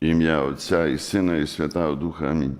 Ім'я Отця і Сина, і Святого Духа. Амінь.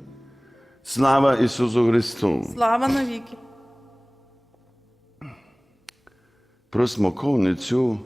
Слава Ісусу Христу! Слава навіки. Про смоковницю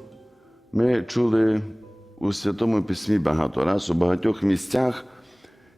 ми чули у Святому Письмі багато раз, у багатьох місцях.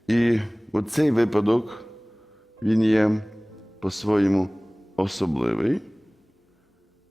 І оцей випадок, він є по-своєму особливий.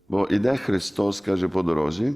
Бо іде Христос, каже по дорозі,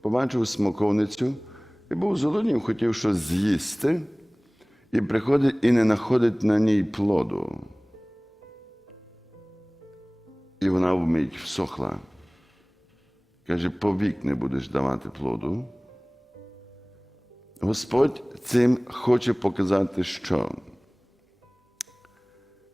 побачив смоковницю і був зголоднів, хотів щось з'їсти, і приходить і не знаходить на ній плоду. І вона вмить всохла. Каже, повік не будеш давати плоду. Господь цим хоче показати, що.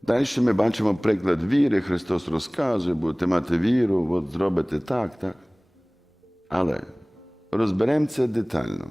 Далі ми бачимо приклад віри. Христос розказує, будете мати віру, от зробите так, так. Але розберемо це детально.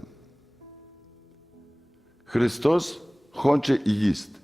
Христос хоче їсти.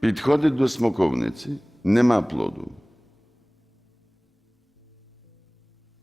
Підходить до смоковниці, нема плоду.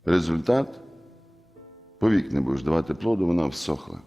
Результат повік не будеш давати плоду, вона всохла.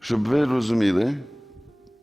Щоб ви розуміли,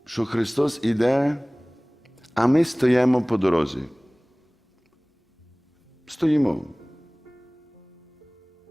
що Христос іде, а ми стоїмо по дорозі. Стоїмо.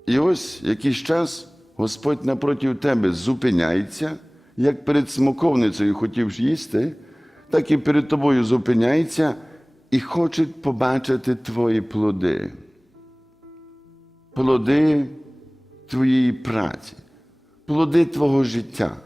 І ось якийсь час Господь напроти тебе зупиняється, як перед смоковницею хотів їсти, так і перед тобою зупиняється і хоче побачити твої плоди. Плоди твоєї праці, плоди твого життя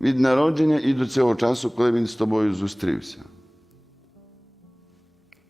від народження і до цього часу, коли він з тобою зустрівся.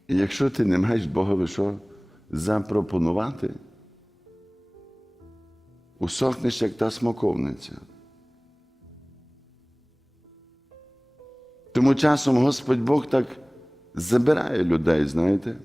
І якщо ти не маєш Богові що запропонувати, усохнеш, як та смоковниця. Тому часом Господь Бог так забирає людей, знаєте?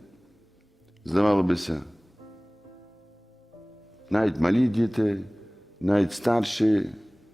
Здавало бися, навіть малі діти, навіть старші,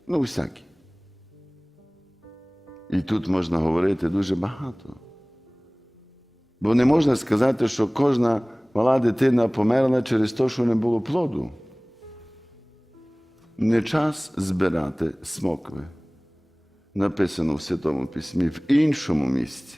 ну всякі. І тут можна говорити дуже багато. Бо не можна сказати, що кожна мала дитина померла через те, що не було плоду. Не час збирати смокви. Написано в Святому Письмі в іншому місці.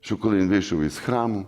Що коли він вийшов із храму,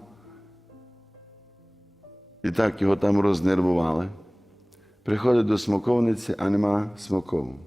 і так його там рознервували, приходить до смоковниці, а нема смокову.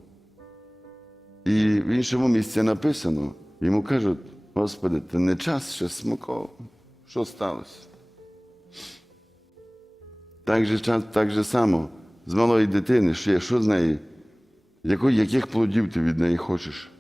І в іншому місці написано, йому кажуть, Господи, це не час ще смоков. Що сталося? Так же, так же само з малої дитини, що є, що з неї, Яко- яких плодів ти від неї хочеш?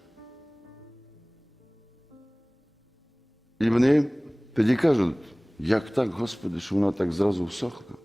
І вони тоді кажуть, як так, Господи, що вона так зразу всохла?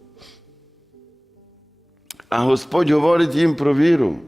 А Господь говорить їм про віру,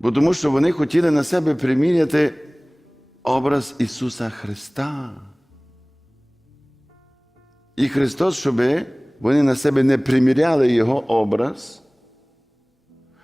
бо тому що вони хотіли на себе приміряти образ Ісуса Христа. І Христос, щоб вони на себе не приміряли Його образ,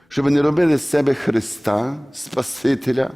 щоб не робили з себе Христа, Спасителя,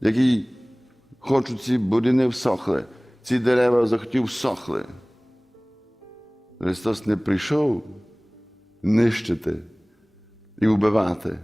який хочуть ці будини всохли, ці дерева захотів всохли. Христос не прийшов нищити і вбивати.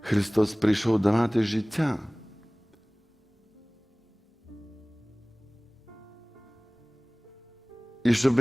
Христос прийшов давати життя. І щоб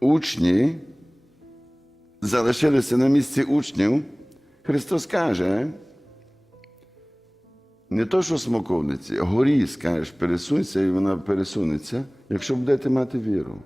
учні залишилися на місці учнів, Христос каже, не то, що смоковниці, горі, скажеш, пересунься, і вона пересунеться, якщо будете мати віру.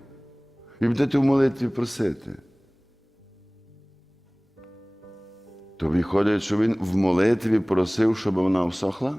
І будете в молитві просити. То виходить, що він в молитві просив, щоб вона всохла?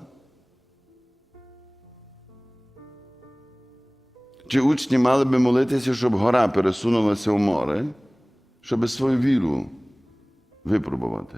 Чи учні мали би молитися, щоб гора пересунулася в море, щоб свою віру випробувати?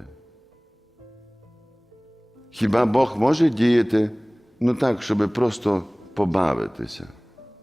Хіба Бог може діяти ну так, щоб просто побавитися?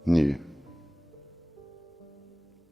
Ні.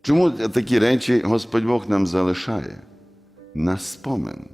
Чому такі речі Господь Бог нам залишає? На спомин,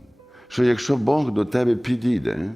що якщо Бог до тебе підійде,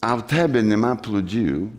а в тебе нема плодів,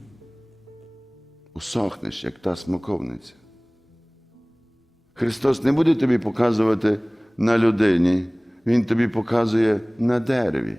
усохнеш, як та смоковниця. Христос не буде тобі показувати на людині, Він тобі показує на дереві.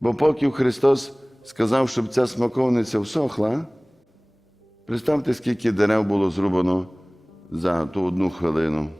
Бо поки Христос сказав, щоб ця смоковниця всохла, представте, скільки дерев було зрубано за ту одну хвилину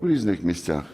у різних місцях.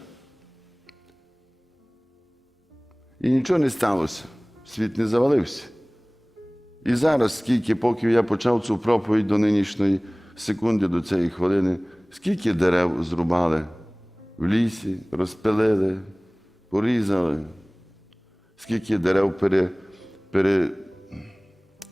І нічого не сталося, світ не завалився. І зараз, скільки, поки я почав цю проповідь до нинішньої секунди, до цієї хвилини, скільки дерев зрубали в лісі, розпилили, порізали, скільки дерев пере, пере,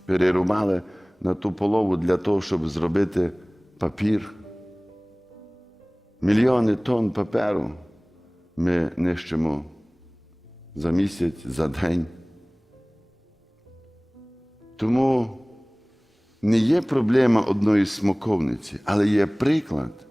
перерубали на ту полову для того, щоб зробити папір. Мільйони тонн паперу ми нищимо за місяць, за день. Тому не є проблема одної смоковниці, але є приклад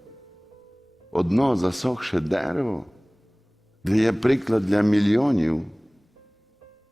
одно засохше дерево, де є приклад для мільйонів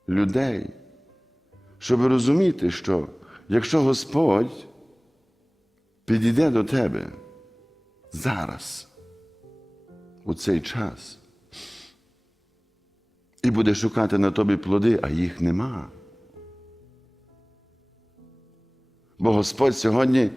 людей, щоб розуміти, що якщо Господь підійде до тебе зараз, у цей час, і буде шукати на тобі плоди, а їх нема. Бо Господь сьогодні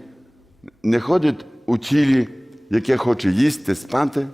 не ходить у тілі, яке хоче їсти, спати.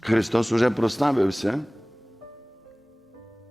Христос уже прославився.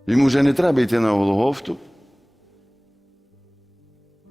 Йому вже не треба йти на Голгофту.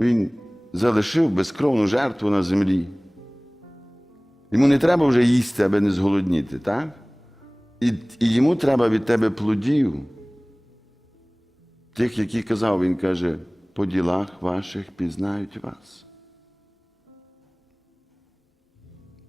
Він залишив безкровну жертву на землі. Йому не треба вже їсти, аби не зголодніти, так? І, і йому треба від тебе плодів. Тих, які казав, він каже, по ділах ваших пізнають вас.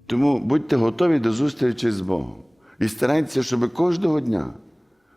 Тому будьте готові до зустрічі з Богом. І старайтеся, щоб кожного дня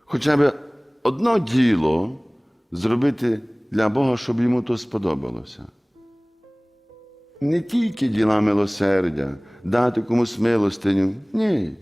хоча б одно діло зробити для Бога, щоб йому то сподобалося. Не тільки діла милосердя, дати комусь милостиню. Ні.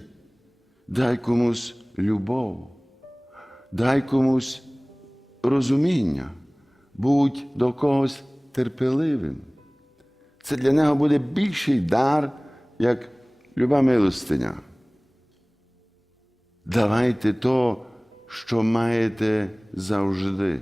Дай комусь любов, дай комусь розуміння, будь до когось терпеливим. Це для нього буде більший дар, як люба милостиня. Давайте то, що маєте завжди.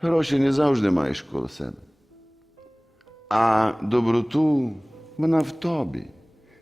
Гроші не завжди маєш коло себе. А доброту вона в тобі.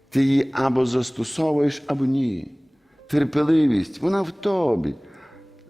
Ти її або застосовуєш, або ні. Терпеливість, вона в тобі.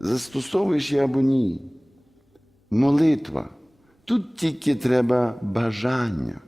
Застосовуєш її або ні. Молитва. Тут тільки треба бажання.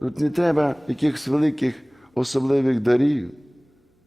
Тут не треба якихось великих особливих дарів.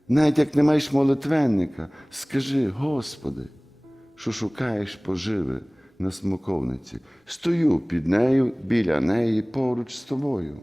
Навіть як не маєш молитвенника, скажи, Господи, що шукаєш поживи на смоковниці. Стою під нею, біля неї, поруч з тобою.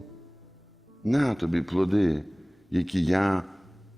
На тобі плоди, які я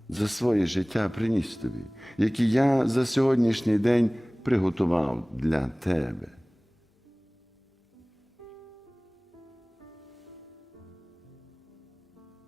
за своє життя приніс тобі, які я за сьогоднішній день приготував для тебе.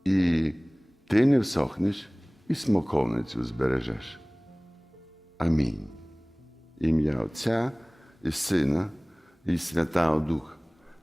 І ти не всохнеш і смоковницю збережеш. Амінь. Ім'я Отця і Сина, і Святого Духа.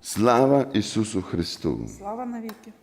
Слава Ісусу Христу! Слава навіки.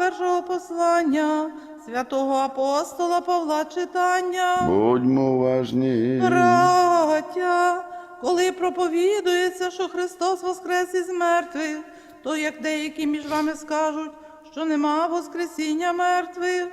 Першого послання святого апостола Павла читання. Будьмо уважні. Браття, коли проповідується, що Христос воскрес із мертвих, то як деякі між вами скажуть, що нема Воскресіння мертвих.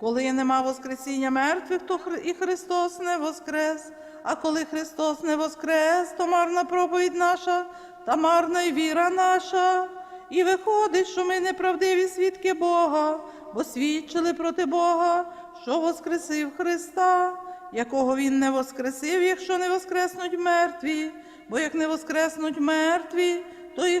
Коли нема Воскресіння мертвих, то і Христос не воскрес. А коли Христос не воскрес, то марна проповідь наша та марна й віра наша. І виходить, що ми неправдиві свідки Бога, бо свідчили проти Бога, що воскресив Христа, якого Він не воскресив, якщо не воскреснуть мертві, бо як не воскреснуть мертві, то і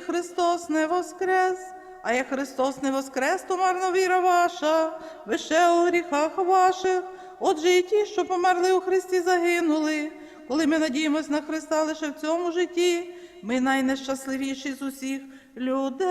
Христос не воскрес. А як Христос не воскрес, то марна віра ваша, ви ще у гріхах ваших. Отже, і ті, що померли у Христі, загинули. Коли ми надіємось на Христа лише в цьому житті, ми найнещасливіші з усіх людей.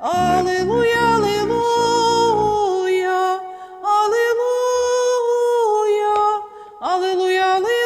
Алілуя, алілуя, алілуя, алілуя, алілуя.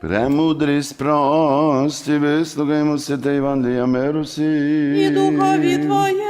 Премудрий мудрість прості, вислухаймо святе Євангелія миру всім. і духові Твоєму.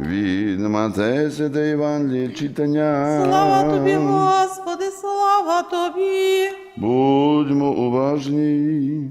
Від Матея святе Євангеліє читання. Слава Тобі, Господи, слава Тобі. Будьмо уважні.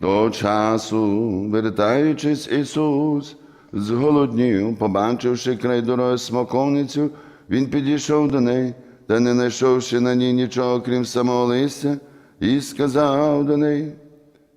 До часу, вертаючись, Ісус зголоднів, побачивши край дороги смоковницю, Він підійшов до неї, та не знайшовши на ній нічого, крім самого листя, і сказав до неї,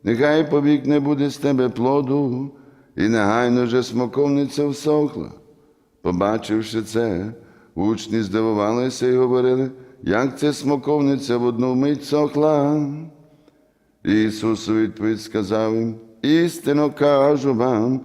нехай повік не буде з тебе плоду, і негайно же смоковниця всохла. Побачивши це, учні здивувалися і говорили, як це смоковниця в одну мить сохла. Ісус відповідь сказав їм, істинно кажу вам,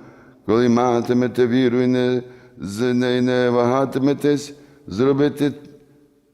коли матимете віру і не, з неї не вагатиметесь, зробити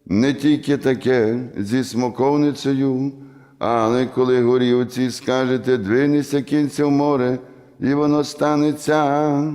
не тільки таке зі смоковницею, але коли горі оці скажете, двинися кінця в море, і воно станеться.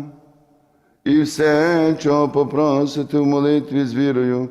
І все, чого попросите в молитві з вірою,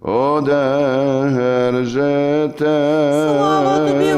одержите. Слава Тобі,